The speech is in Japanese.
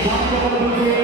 重ね